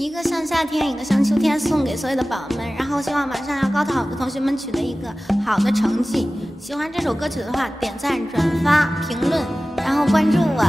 一个像夏天，一个像秋天，送给所有的宝宝们。然后希望马上要高考的同学们取得一个好的成绩。喜欢这首歌曲的话，点赞、转发、评论，然后关注我。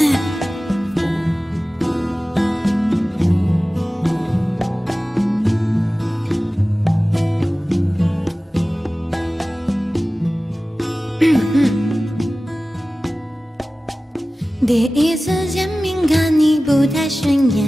第一次见面看你不太顺眼，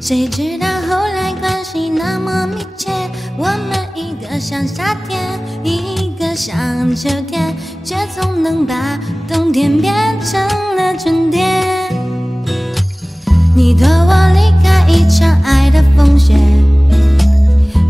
谁知道后来关系那么密切。我们一个像夏天，一个像秋天，却总能把冬天变成了春天。你托我离开一场爱的风雪，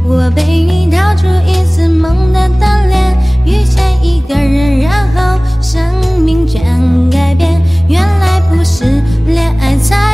我被你逃出一次梦的单恋，遇见一个人，然后生命全改变。原来不是恋爱才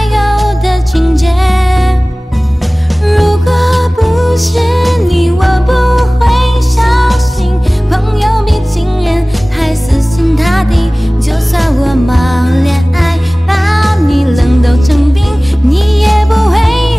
算我冒恋爱，把你冷冻成冰，你也不会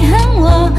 恨我，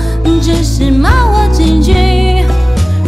只是骂我几句。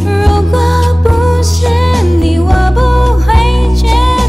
如果不是你，我不会决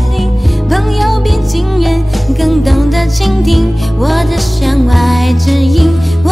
定朋友比情人。更懂得倾听我的弦外之音，我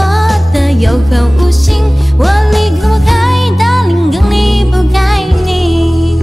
的有口无心，我离不开大林，更离不开你。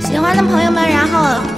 喜欢的朋友们，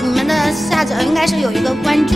你们的下角应该是有一个关注，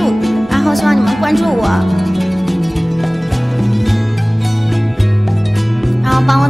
然后希望你们关注我，然后帮我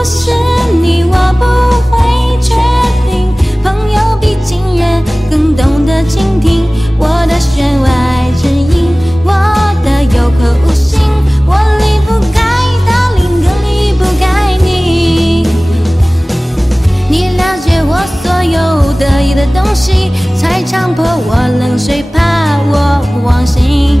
得意的东西才强迫我冷水怕我忘形。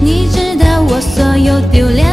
你知道我所有丢脸